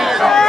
Peter.